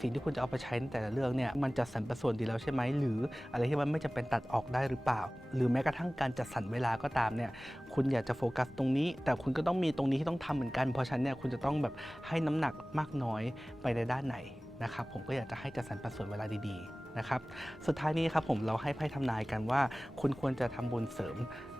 สิ่งที่คุณจะเอาไปใช้ในแต่ละเรื่องเนี่ยมันจะสรรประส่วนดีแล้วใช่ไหมหรือ อะไรที่มันไม่จำเป็นตัดออกได้หรือเปล่า หรือแม้กระทั่งการจัดสรรเวลาก็ตามเนี่ยคุณอยากจะโฟกัสตรงนี้ แต่คุณก็ต้องมีตรงนี้ที่ต้องทำเหมือนกัน เพราะฉะนั้นเนี่ยคุณจะต้องแบบให้น้ำหนักมากน้อยไปในด้านไหนนะครับผมก็อยากจะให้จัดสรรปันส่วนเวลาดีๆนะครับสุดท้ายนี้ครับผมเราให้ไพ่ทำนายกันว่า คุณควรจะทำบุญเสริม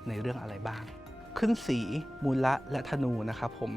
ในเรื่องอะไรบ้าง ขึ้นสีมูลละและธนูนะครับผม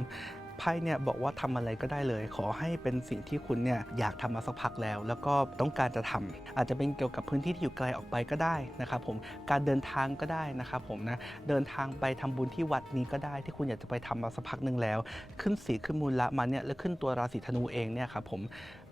ไพ่เนี่ยบอกว่าทำอะไรก็ได้เลย ขอให้เป็นสิ่งที่คุณเนี่ยอยากทำมาสักพักแล้ว แล้วก็ต้องการจะทำอาจจะเป็นเกี่ยวกับพื้นที่ที่อยู่ไกลออกไปก็ได้นะครับผมการเดินทางก็ได้นะครับผมนะเดินทางไปทำบุญที่วัดนี้ก็ได้ที่คุณอยากจะไปทำมาสักพักหนึ่งแล้ว ขึ้นสีขึ้นมูลละมาเนี่ยแล้วขึ้นตัวราศีธนูเองเนี่ยครับผม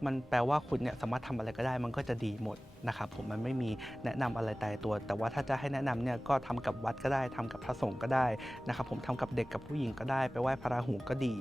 มันแปลว่าคุณเนี่ยสามารถทำอะไรก็ได้ มันก็จะดีหมดนะครับผมมันไม่มีแนะนำอะไรตายตัว แต่ว่าถ้าจะให้แนะนำเนี่ยก็ทำกับวัดก็ได้ทำกับพระสงฆ์ก็ได้นะครับผมทำกับเด็กกับผู้หญิงก็ได้ ไปไหว้พระราหูก็ดี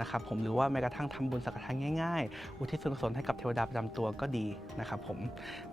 นะครับผมหรือว่าแม้กระทั่งทำบุญสังฆทานง่ายๆ อุทิศส่วนกุศลให้กับเทวดาประจำตัวก็ดีนะครับผม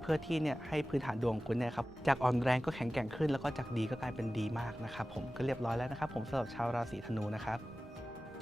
เพื่อที่เนี่ยให้พื้นฐานดวงคุณเนี่ยครับจากอ่อนแรงก็แข็งแกร่งขึ้น แล้วก็จากดีก็กลายเป็นดีมากนะครับผมก็เรียบร้อยแล้วนะครับผมสำหรับชาวราศีธนูนะครับ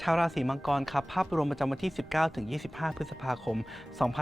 ชาวราศีมังกรครับ ภาพรวมประจำวันที่ 19 ถึง 25 พฤษภาคม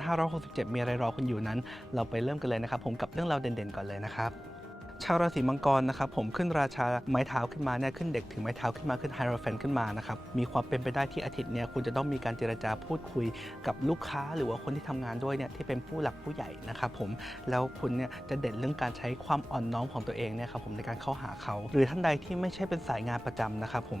2567 มีอะไรรอคุณอยู่นั้น เราไปเริ่มกันเลยนะครับ ผมกับเรื่องราวเด่นๆ ก่อนเลยนะครับ ชาวราศีมังกรนะครับผมขึ้นราชาไม้เท้าขึ้นมาเนี่ยขึ้นเด็กถือไม้เท้าขึ้นมาขึ้นไฮโรแฟนขึ้นมานะครับมีความเป็นไปได้ที่อาทิตย์เนี่ยคุณจะต้องมีการเจรจาพูดคุยกับลูกค้าหรือว่าคนที่ทำงานด้วยเนี่ยที่เป็นผู้หลักผู้ใหญ่นะครับผมแล้วคุณเนี่ยจะเด่นเรื่องการใช้ความอ่อนน้อมของตัวเองเนี่ยครับผมในการเข้าหาเขา หรือท่านใดที่ไม่ใช่เป็นสายงานประจำนะครับผม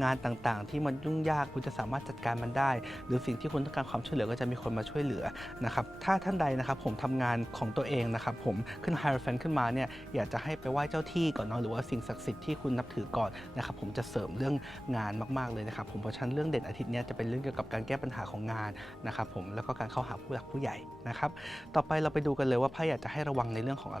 งานต่างๆ ที่มันยุ่งยากคุณจะสามารถจัดการมันได้ หรือสิ่งที่คุณต้องการความช่วยเหลือก็จะมีคนมาช่วยเหลือนะครับถ้าท่านใดนะครับผมทำงานของตัวเองนะครับผมขึ้นไฮโรแฟนขึ้นมาเนี่ยอยากจะให้ไปไหว้เจ้าที่ก่อนเนาะหรือว่าสิ่งศักดิ์สิทธิ์ที่คุณนับถือก่อนนะครับผมจะเสริมเรื่องงานมากๆเลยนะครับผมเพราะฉะนั้นเรื่องเด่นอาทิตย์นี้จะเป็นเรื่องเกี่ยวกับการแก้ปัญหาของงานนะครับผมแล้วก็การเข้าหาผู้หลักผู้ใหญ่นะครับต่อไปเราไปดูกันเลยว่าไพ่อยากจะให้ระวังในเรื่องของอะ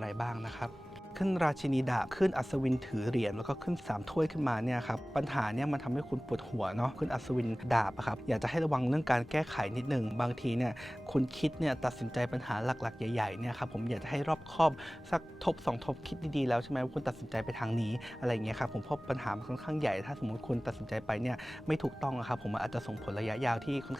ไรบ้างนะครับ ขึ้นราชินีดาบขึ้นอัศวินถือเหรียญแล้วก็ขึ้น 3 ถ้วยขึ้นมาเนี่ยครับปัญหาเนี่ยมันทำให้คุณปวดหัวเนาะขึ้นอัศวินดาบครับอยากจะให้ระวังเรื่องการแก้ไขนิดหนึ่งบางทีเนี่ยคุณคิดเนี่ยตัดสินใจปัญหาหลักๆ ใหญ่ๆเนี่ยครับผมอยากจะให้รอบคอบสักทบสองทบคิดดีๆแล้วใช่ไหมว่าคุณตัดสินใจไปทางนี้อะไรเงี้ยครับผมเพราะปัญหามันค่อนข้างใหญ่ ถ้าสมมติคุณตัดสินใจไปเนี่ยไม่ถูกต้องครับผมอาจจะส่งผลระยะยาวที่ค่อน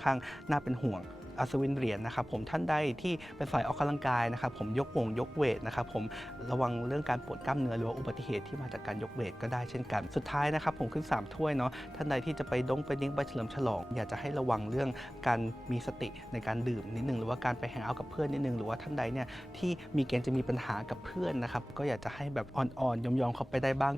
ข้างน่าเป็นห่วง อัศวินเหรียญนะครับผมท่านใดที่เป็นฝ่ายออกกำลังกายนะครับผมยกวงยกเวทนะครับผมระวังเรื่องการปวดกล้ามเนื้อหรือว่าอุบัติเหตุที่มาจากการยกเวทก็ได้เช่นกัน สุดท้ายนะครับผมขึ้น 3 ถ้วยเนาะท่านใดที่จะไปดงไปดิ้งไปเฉลิมฉลอง อยากจะให้ระวังเรื่องการมีสติในการดื่มนิดนึงหรือว่าการไปแฮงเอาท์กับเพื่อนนิดนึงหรือว่าท่านใดเนี่ยที่มีเกณฑ์จะมีปัญหากับเพื่อนนะครับก็อยากจะให้แบบอ่อนๆยอมๆเขาไปได้บ้าง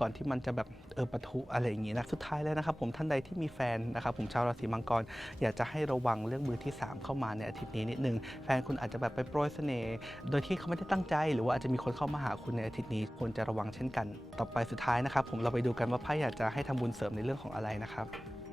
ก่อนที่มันจะแบบเออปะทุอะไรอย่างงี้นะสุดท้ายแล้วนะครับผมท่านใดที่มีแฟนนะครับผมชาวราศีมังกร อยากจะให้ระวังเรื่องมือที่ 3 เข้ามาในอาทิตย์นี้นิดนึง แฟนคุณอาจจะแบบไปโปรยเสน่ห์โดยที่เขาไม่ได้ตั้งใจ หรือว่าอาจจะมีคนเข้ามาหาคุณในอาทิตย์นี้ควรจะระวังเช่นกัน ต่อไปสุดท้ายนะครับผมเราไปดูกันว่าไพ่อยากจะให้ทำบุญเสริมในเรื่องของอะไรนะครับ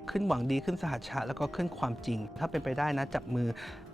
ขึ้นหวังดีขึ้นสหัชชะแล้วก็ขึ้นความจริง ถ้าเป็นไปได้นะจับมือ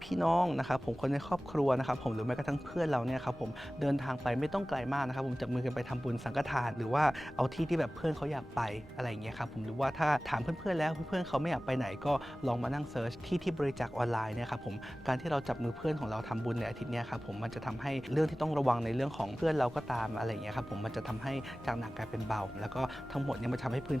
พี่น้องนะครับผมคนในครอบครัวนะครับผมหรือแม้กระทั่งเพื่อนเราเนี่ยครับผมเดินทางไปไม่ต้องไกลมากนะครับผมจับมือกันไปทำบุญสังฆทาน หรือว่าเอาที่ที่แบบเพื่อนเขาอยากไปอะไรอย่างเงี้ยครับผมหรือว่าถ้าถามเพื่อนๆแล้วเพื่อนๆเขาไม่อยากไปไหนก็ลองมานั่งเซิร์ชที่ที่บริจาคออนไลน์เนี่ยครับผมการที่เราจับมือเพื่อนของเราทำบุญในอาทิตย์เนี้ยครับผมมันจะทำให้เรื่องที่ต้องระวังในเรื่องของเพื่อนเราก็ตามอะไรอย่างเงี้ยครับผมมันจะทำให้จากหนักกลายเป็นเบา แล้วก็ทั้งหมดเนี่ยมันทำให้พื้น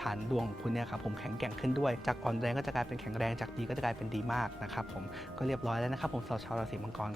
ฐานดวงของคุณเนี่ยครับผมแข็งแกร่งขึ้นด้วย จากอ่อนแรงก็จะกลายเป็นแข็งแรงจากดีก็จะกลายเป็นดีมากนะครับผมก็เรียบร้อยแล้วนะครับผมสำหรับชาวราศีมังกร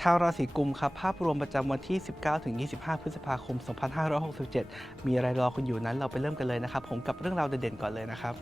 ชาวราศีกุมครับภาพรวมประจำวันที่ 19-25 พฤษภาคม 2567 มีอะไรรอคุณอยู่นั้นเราไปเริ่มกันเลยนะครับผมกับเรื่องราวเด่นๆก่อนเลยนะครับ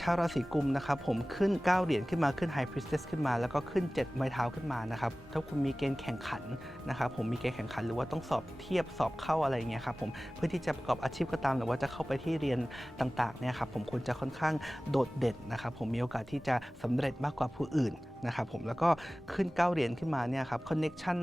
ชาวราศีกุมนะครับผมขึ้น 9 เหรียญขึ้นมาขึ้นไฮพริสเตสขึ้นมา แล้วก็ขึ้น 7 ไม้เท้าขึ้นมานะครับถ้าคุณมีเกณฑ์แข่งขันนะครับผมมีเกณฑ์แข่งขันหรือว่าต้องสอบเทียบสอบเข้าอะไรอย่างเงี้ยครับผมเพื่อที่จะประกอบอาชีพก็ตาม หรือว่าจะเข้าไปที่เรียนต่างๆเนี่ยครับผมควรจะค่อนข้างโดดเด่นนะครับผมมีโอกาสที่จะสำเร็จมากกว่าผู้อื่น นะครับผมแล้วก็ขึ้น9เหรียญขึ้นมาเนี่ยครับคอนเน็ชัน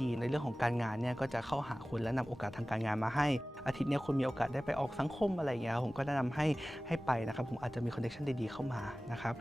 ดีๆ ในเรื่องของการงานเนี่ยก็จะเข้าหาคุณและนำโอกาสทางการงานมาให้ อาทิตย์เนี้ยคุณมีโอกาสได้ไปออกสังคมอะไรอย่างเงี้ยผมก็แนะนำให้ให้ไปนะครับผมอาจจะมีคอนเน็ชันดีๆเข้ามานะครับ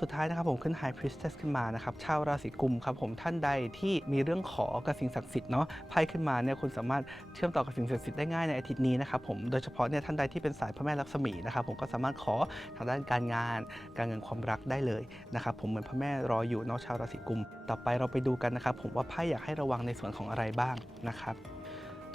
สุดท้ายนะครับผมขึ้น High Priestess ขึ้นมานะครับชาวราศีกุมครับผมท่านใดที่มีเรื่องขอกับสิ่งศักดิ์สิทธิ์เนาะไพ่ขึ้นมาเนี่ยคุณสามารถเชื่อมต่อกับสิ่งศักดิ์สิทธิ์ได้ง่ายในอาทิตย์นี้นะครับผมโดยเฉพาะเนี่ยท่านใดที่เป็นสายพระแม่ลักษมีนะครับผมก็สามารถขอทางด้านการงาน การเงินความรักได้เลยนะครับผมเหมือนพระแม่รออยเนาะชาวราศีกุม ต่อไปเราไปดูกันนะครับ ผมว่าไพ่อยากให้ระวังในส่วนของอะไรบ้างนะครับ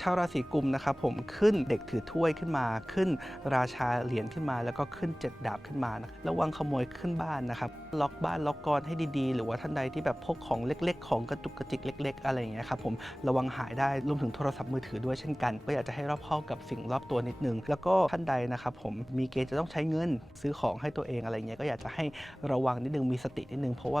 ชาวราศีกุมนะครับผมขึ้นเด็กถือถ้วยขึ้นมาขึ้น ราชาเหรียญขึ้นมา แล้วก็ขึ้นเจ็ดดาบขึ้นมานะระวังขโมยขึ้นบ้านนะครับล็อกบ้านล็อกกรให้ดีๆ หรือว่าท่านใดที่แบบพกของเล็ก ๆ ของกระจุกกระจิกเล็ก ๆ อะไรอย่างเงี้ยครับผมระวังหายได้รวมถึงโทรศัพท์มือถือด้วยเช่นกัน ก็อยากจะให้รอบคอบกับสิ่งรอบตัวนิดนึง แล้วก็ท่านใดนะครับผมมีเกณฑ์จะต้องใช้เงินซื้อของให้ตัวเองอะไรเงี้ยก็อยากจะให้ระวังนิดนึงมีสตินิดนึงเพราะว่า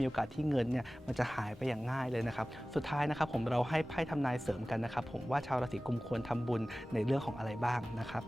มีโอกาสที่เงินเนี่ยมันจะหายไปอย่างง่ายเลยนะครับสุดท้ายนะครับผมเราให้ไพ่ทำนายเสริมกันนะครับผมว่าชาวราศีกุมควรทำบุญในเรื่องของอะไรบ้างนะครับ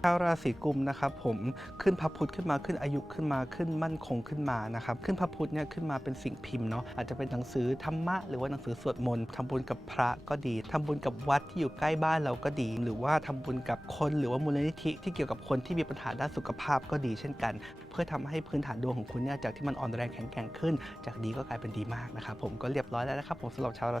ชาวราศีกุมนะครับผมขึ้นพระพุธขึ้นมาขึ้นอายุขึ้นมาขึ้นมั่นคงขึ้นมานะครับขึ้นพระพุธเนี่ยขึ้นมาเป็นสิ่งพิมพ์เนาะอาจจะเป็นหนังสือธรรมะหรือว่าหนังสือสวดมนต์ทำบุญกับพระก็ดีทำบุญกับวัดที่อยู่ใกล้บ้านเราก็ดี หรือว่าทำบุญกับคนหรือว่ามูลนิธิที่เกี่ยวกับคนที่มีปัญหาด้านสุขภาพก็ดีเช่นกัน เพื่อทำให้พื้นฐานดวงของคุณเนี่ยจากที่มันอ่อนแรงแข็งแกร่งขึ้น จากดีก็กลายเป็นดีมากนะครับผมก็เรียบร้อยแล้วนะครับผมสำหรับชาวรา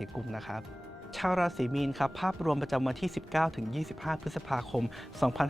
ศีกุมนะครับ ชาวราศีมีนครับภาพรวมประจำวันที่ 19 ถึง 25 พฤษภาคม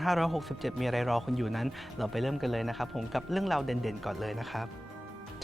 2567 มีอะไรรอคุณอยู่นั้น เราไปเริ่มกันเลยนะครับผมกับเรื่องราวเด่นๆ ก่อนเลยนะครับ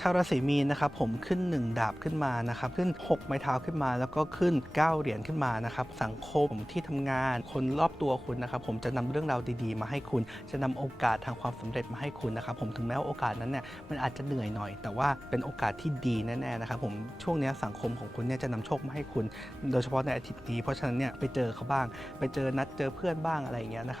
ชาวราศีมีนนะครับผมขึ้น 1 ดาบขึ้นมานะครับขึ้น 6 ไม้เท้าขึ้นมา แล้วก็ขึ้น 9 เหรียญขึ้นมานะครับสังคมที่ทำงานคนรอบตัวคุณนะครับผมจะนำเรื่องราวดีๆ มาให้คุณ จะนำโอกาสทางความสำเร็จมาให้คุณนะครับผมถึงแม้ว่าโอกาสนั้นเนี่ยมันอาจจะเหนื่อยหน่อย แต่ว่าเป็นโอกาสที่ดีแน่ๆนะครับผมช่วงนี้สังคมของคุณเนี่ยจะนำโชคมาให้คุณ โดยเฉพาะในอาทิตย์นี้เพราะฉะนั้นเนี่ยไปเจอเขาบ้าง ไปเจอนัดเจอเพื่อนบ้างอะไรอย่างเงี้ยนะค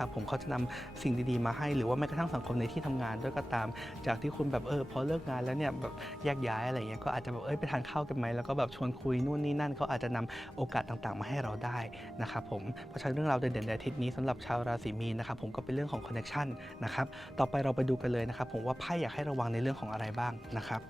รับผมเขาจะนำสิ่งดีๆมาให้หรือว่าแม้กระทั่งสังคมในที่ทำงานด้วยก็ตาม จากที่คุณแบบเออพอเลิกงานแล้วเนี่ยแบบแยกย้ายอะไรเงี้ยก็อาจจะแบบเอ้ยไปทานข้าวกันไหมแล้วก็แบบชวนคุยนู่นนี่นั่นเขาอาจจะนำโอกาสต่างๆ มาให้เราได้นะครับผมเพราะฉะนั้นเรื่องราวเด่นๆในอาทิตย์นี้สำหรับชาวราศีมีนนะครับผมก็เป็นเรื่องของคอนเน c t ชันนะครับต่อไปเราไปดูกันเลยนะครับผมว่าไพ่อยากให้ระวังในเรื่องของอะไรบ้างนะครับ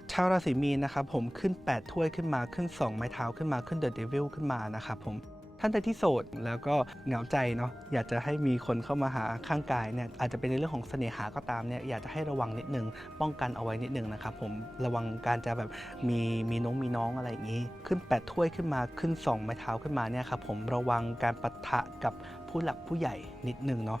ชาวราศีมีนนะครับผมขึ้น 8 ถ้วยขึ้นมาขึ้น 2 ไม้เท้าขึ้นมาขึ้นเดอะเดวิลขึ้นมานะครับผม ท่านใดที่โสดแล้วก็เหงาใจเนาะอยากจะให้มีคนเข้ามาหาข้างกายเนี่ยอาจจะเป็นในเรื่องของเสน่หาก็ตามเนี่ยอยากจะให้ระวังนิดนึงป้องกันเอาไว้นิดนึงนะครับผมระวังการจะแบบมีมีน้องมีน้องอะไรอย่างนี้ ขึ้น8ถ้วยขึ้นมาขึ้น2ไม้เท้าขึ้นมาเนี่ยครับผมระวังการปะทะกับผู้หลักผู้ใหญ่นิดนึงเนาะ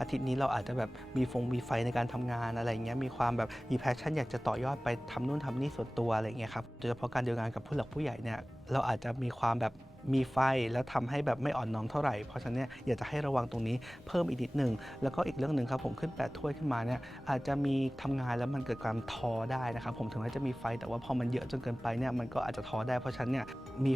อาทิตย์นี้เราอาจจะแบบมีฟงมีไฟในการทำงานอะไรเงี้ยมีความแบบมีแพชชั่นอยากจะต่อยอดไปทำนู่นทำนี่ส่วนตัวอะไรเงี้ยครับโดยเฉพาะการเดียวงานกับผู้หลักผู้ใหญ่เนี่ยเราอาจจะมีความแบบ มีไฟแล้วทำให้แบบไม่อ่อนน้อมเท่าไหร่เพราะฉะนั้นเนี่ยอยากจะให้ระวังตรงนี้เพิ่มอีกนิดหนึ่งแล้วก็อีกเรื่องหนึ่งครับผมขึ้น 8 ถ้วยขึ้นมาเนี่ยอาจจะมีทำงานแล้วมันเกิดความท้อได้นะครับผมถึงแม้จะมีไฟแต่ว่าพอมันเยอะจนเกินไปเนี่ยมันก็อาจจะท้อได้เพราะฉะนั้นเนี่ยมี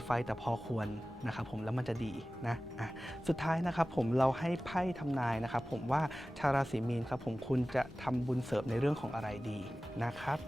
ไฟแต่พอควรนะครับผมแล้วมันจะดีนะอะสุดท้ายนะครับผมเราให้ไพ่ทำนายนะครับผมว่าชาวราศีมีนครับผมคุณจะทำบุญเสริมในเรื่องของอะไรดีนะครับ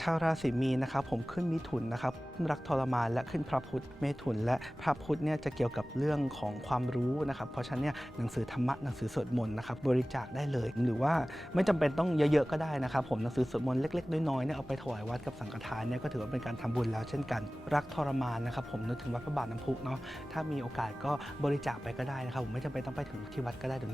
ชาวราศีมีนนะครับผมขึ้นมิถุนนะครับรักทรมานและขึ้นพระพุธเมถุน และพระพุธเนี่ยจะเกี่ยวกับเรื่องของความรู้นะครับ เพราะฉะนั้นเนี่ยหนังสือธรรมะหนังสือสวดมนต์นะครับบริจาคได้เลย หรือว่าไม่จำเป็นต้องเยอะๆก็ได้นะครับ ผมหนังสือสวดมนต์เล็กๆน้อยๆเนี่ยเอาไปถวายวัดกับสังฆทานเนี่ยก็ถือว่าเป็นการทำบุญแล้วเช่นกัน รักทรมานนะครับผมนึกถึงวัดพระบาทน้ำพุเนาะถ้ามีโอกาสก็บริจาคไปก็ได้นะครับผมไม่จำเป็นต้องไปถึงที่วัดก็ได้เดี๋ยว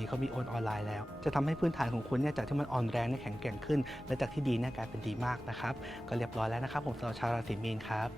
นี้เขามีโอนออนไลน์แล้ว จะทำให้พื้นฐานของคุณเนี่ยจากที่มันอ่อนแรงเนี่ยแข็งแกร่งขึ้น และจากที่ดีเนี่ยกลายเป็นดีมากนะครับก็เรียบร้อยแล้วนะครับ ผมสำหรับชาวราศีมีนครับ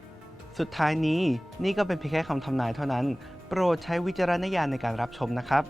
สุดท้ายนี้นี่ก็เป็นเพียงแค่คำทำนายเท่านั้น โปรดใช้วิจารณญาณในการรับชมนะครับ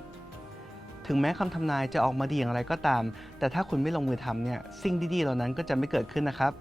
ถึงแม้คำทำนายจะออกมาดีอย่างไรก็ตาม แต่ถ้าคุณไม่ลงมือทำเนี่ยสิ่งดีๆเหล่านั้นก็จะไม่เกิดขึ้นนะครับ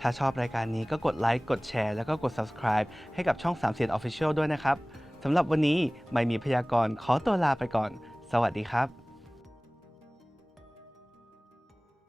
ถ้าชอบรายการนี้ก็กดไลค์ กดแชร์ แล้วก็กด subscribe ให้กับช่อง 3 เสียน Official ด้วยนะครับ สำหรับวันนี้ไม่มีพยากรณ์ขอตัวลาไปก่อน สวัสดีครับ